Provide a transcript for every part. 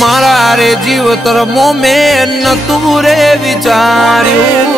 મારા રે જીવતર મોમે તું રે વિચાર્યું.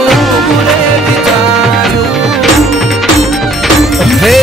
હે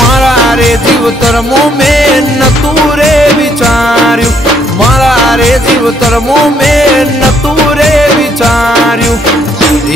મારા રે જીવતર મોમે તું રે વિચાર્યું. મારા રે જીવતર મોમે તું રે વિચાર્યું.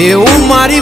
એવું મારી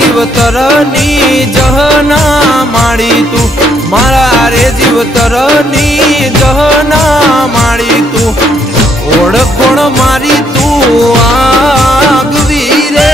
જીવતરની જહના માળી તું. મારા રે જીવતરની જહના માળી તું. ઓળખોણ મારી તું આગવી રે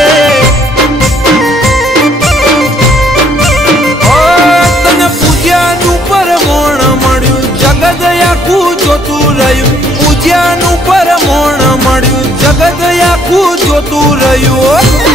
તને પૂજ્યાનું પરમોણ મળ્યું. જગત આખું જોતું રહ્યું. પૂજ્યાનું પરમોણ મળ્યું. જગત આખું જોતું રહ્યું.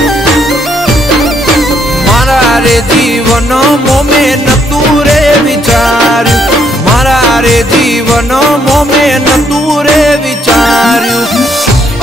જીવન મોમે નતું રે વિચાર્યું મારા રે જીવન મોમે નતું રે વિચાર્યું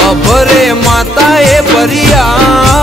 અભરે માતાએ ભરિયાલ્યું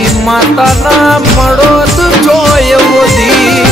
નકરે માતાના મળો જોયો દી.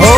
હો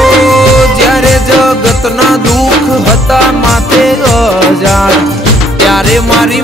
જ્યારે જગતના દુઃખ હતા માથે અજાણ ત્યારે મારી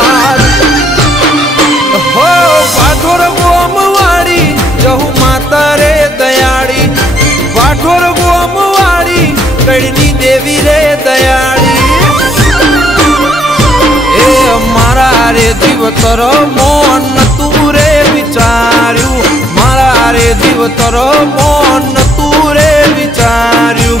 જીવતર મોન તું રે વિચાર્યું. મારા રે જીવતર મોન તું રે વિચાર્યું.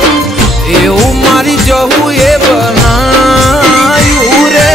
એવું મારી જવું એ બનાયું રે.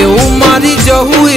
એવું મારી જવું એ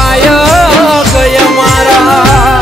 ભાય ગયા મારા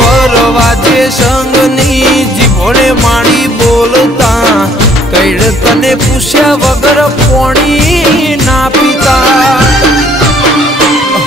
વરવાજે સંગની જીભોને માણી બોલતા કઈડ તને પૂછ્યા વગર પોણી ના પીતા.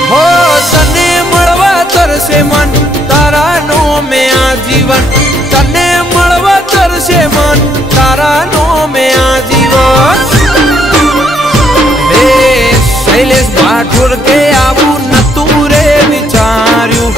હો, તને મળવા તરસે મન તારા નો મે જીવન તને મળવા તરસે મન શૈલેષ કે આવું નતું રે વિચાર્યું.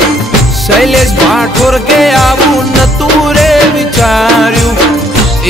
શૈલેષ ભાઠોર કે આવું નતું રે વિચાર્યું.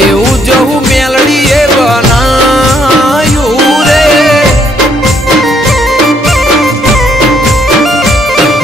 એવું જવું મેલડીએ બનાયું રે.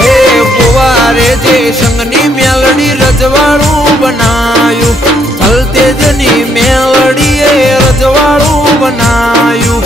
હે બુવારે જે સંગની મેલડી રજવાડું બનાયું થલતેજની મેલડીએ રજવાડું બનાયું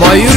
મયુર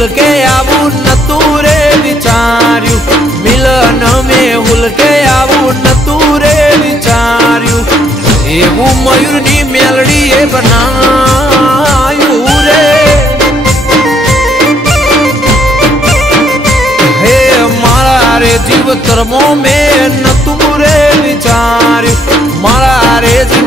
હુલકે આવું નતું રે વિચાર્યું. મિલન મે હુલકે આવું નતું રે વિચાર્યું. એવું મયુરની મેલડી એ બનાયું રે. હે મારા રે જીવ કર્મો મેં નતું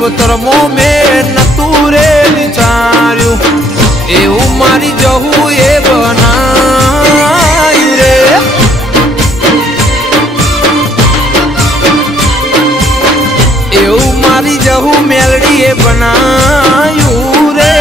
અવતરમો મેં નતું રે વિચાર્યું. એવું મારી જવું એ બનાયું રે. એવું મારી જવું મેલડી એ બનાયું રે.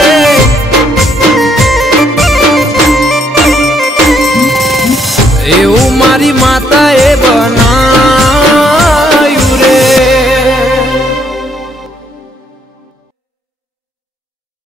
એવું મારી માતા એ બના